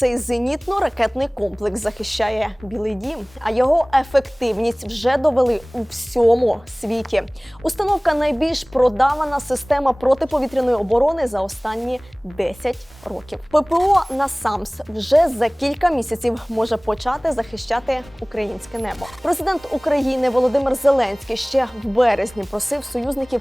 Цей зенітно-ракетний комплекс захищає Білий Дім, а його ефективність вже довели у всьому світі. Установка найбільш продавана система протиповітряної оборони за останні 10 років. ППО «Насамс» вже за кілька місяців може почати захищати українське небо. Президент України Володимир Зеленський ще в березні просив союзників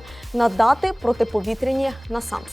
надати протиповітряні «Насамс».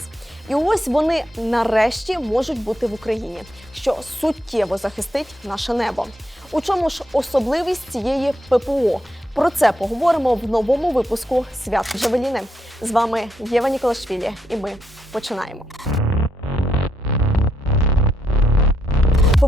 І ось вони нарешті можуть бути в Україні, що суттєво захистить наше небо. У чому ж особливість цієї ППО? Про це поговоримо в новому випуску Свят Джавеліни. З вами Єва Ніколашвілі, і ми починаємо.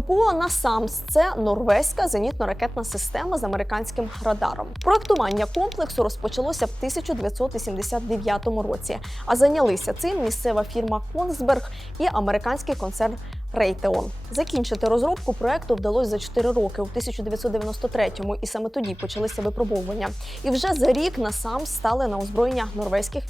ППО «Насамс» – це норвезька зенітно-ракетна система з американським радаром. Проектування комплексу розпочалося в 1989 році, а зайнялися цим місцева фірма Консберг і американський концерн Raytheon. Закінчити розробку проекту вдалося за 4 роки у 1993-му, і саме тоді почалися випробовування. І вже за рік НАСАМ стали на озброєння норвезьких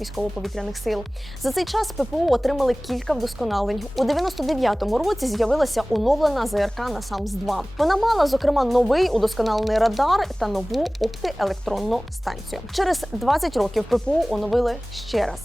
військово-повітряних сил. За цей час ППО отримали кілька вдосконалень. У 99-му році з'явилася оновлена ЗРК «Насамс-2». Вона мала зокрема новий удосконалений радар та нову оптиелектронну станцію. Через 20 років ППО оновили ще раз.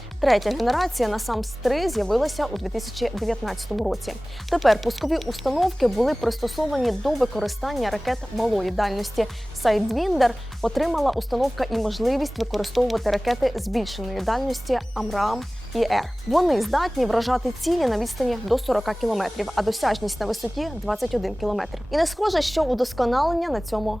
Третя генерація на насамс 3 з'явилася у 2019 році. Тепер пускові установки були пристосовані до використання ракет малої дальності. Sidewinder отримала установка і можливість використовувати ракети збільшеної дальності Амрам і Р. Вони здатні вражати цілі на відстані до 40 кілометрів, а досяжність на висоті 21 кілометр. І не схоже, що удосконалення на цьому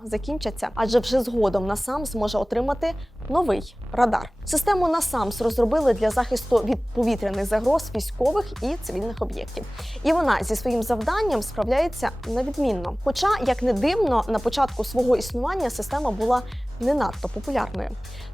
закінчаться, адже вже згодом НАСАМС може отримати новий радар. Систему НАСАМС розробили для захисту від повітряних загроз військових і цивільних об'єктів. І вона зі своїм завданням справляється невідмінно. Хоча, як не дивно, на початку свого існування система була не надто популярною.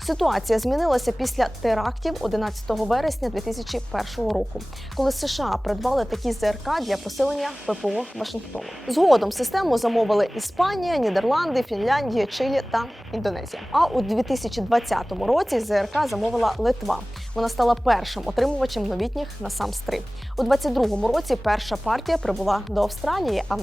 Ситуація змінилася після терактів 11 вересня 2001 року, коли США придбали такі ЗРК для посилення ППО Вашингтону. Згодом систему замовили Іспанія, Нідерланди, Фінляндія, Чилі та Індонезія. А у 2020 році ЗРК замовила Литва. Вона стала першим отримувачем новітніх на САМС-3. У 2022 році перша партія прибула до Австралії, а в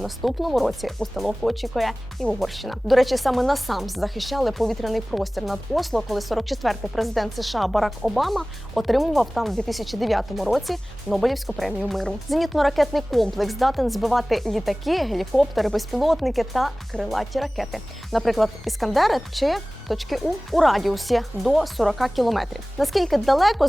наступному році установку очікує і Угорщина. До речі, саме на САМС захищали повітряний простір над Осло, коли 44-й президент США Барак Обама отримував там в 2009 році Нобелівську премію миру. Зенітно-ракетний комплекс здатен збивати літаки, гелікоптери, безпілотники та крилаті ракети, наприклад, Іскандери чи точки У у радіусі до 40 кілометрів. Наскільки далеко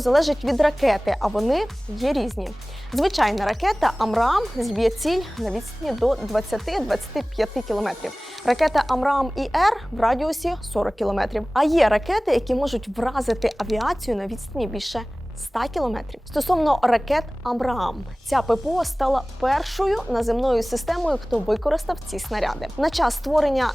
залежить від ракети, а вони є різні. Звичайна ракета Амрам зб'є ціль на відстані до 20-25 кілометрів. Ракета Амрам і Р в радіусі 40 кілометрів. А є ракети, які можуть вразити авіацію на відстані більше 100 кілометрів. Стосовно ракет Абрам, ця ППО стала першою наземною системою, хто використав ці снаряди. На час створення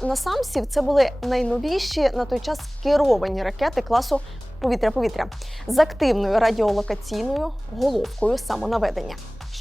насамсів це були найновіші на той час керовані ракети класу повітря-повітря з активною радіолокаційною головкою самонаведення.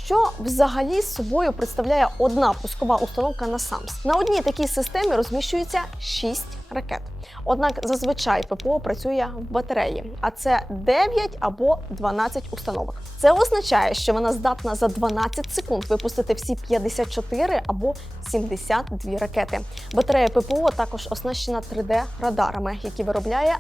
Що взагалі з собою представляє одна пускова установка на САМС? На одній такій системі розміщується 6 ракет. Однак зазвичай ППО працює в батареї, а це 9 або 12 установок. Це означає, що вона здатна за 12 секунд випустити всі 54 або 72 ракети. Батарея ППО також оснащена 3D-радарами, які виробляє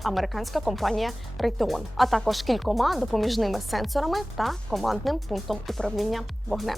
американська компанія Raytheon, а також кількома допоміжними сенсорами та командним пунктом управління вогнем.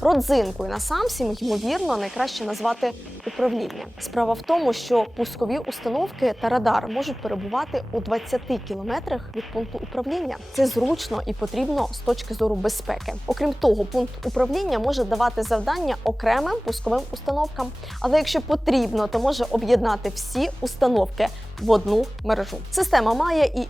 Родзинкою на самсі, ймовірно, найкраще назвати управління. Справа в тому, що пускові установки та радар можуть перебувати у 20 кілометрах від пункту управління. Це зручно і потрібно з точки зору безпеки. Окрім того, пункт управління може давати завдання окремим пусковим установкам, але якщо потрібно, то може об'єднати всі установки в одну мережу. Система має і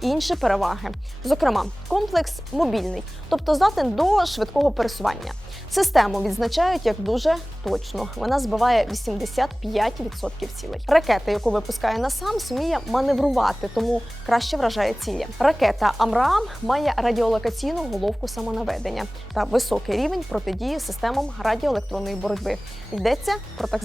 інші переваги. Зокрема, комплекс мобільний, тобто здатен до швидкого пересування. Систему відзначають як дуже точно. Вона збиває 85% цілей. Ракета, яку випускає НАСАМ, вміє маневрувати, тому краще вражає цілі. Ракета Амраам має радіолокаційну головку самонаведення та високий рівень протидії системам радіоелектронної боротьби. Йдеться про так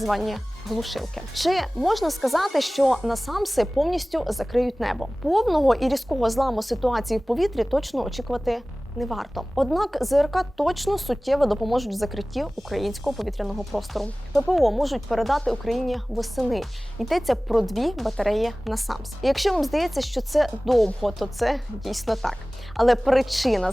звані глушилки. Чи можна сказати, що насамси повністю закриють небо? Повного і різкого зламу ситуації в повітрі точно очікувати не варто. Однак ЗРК точно суттєво допоможуть в закритті українського повітряного простору. ППО можуть передати Україні восени. Йдеться про дві батареї на САМС. І якщо вам здається, що це довго, то це дійсно так. Але причина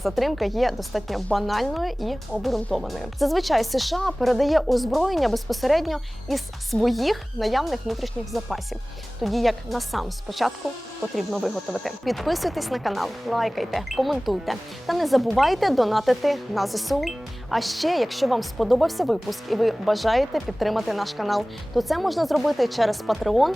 затримки є достатньо банальною і обґрунтованою. Зазвичай США передає озброєння безпосередньо із своїх наявних внутрішніх запасів, тоді як на сам спочатку потрібно виготовити. Підписуйтесь на канал, лайкайте, коментуйте та не забувайте донатити на ЗСУ. А ще, якщо вам сподобався випуск і ви бажаєте підтримати наш канал, то це можна зробити через Patreon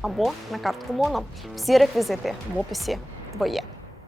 або на картку Моно. Всі реквізити в описі твоє.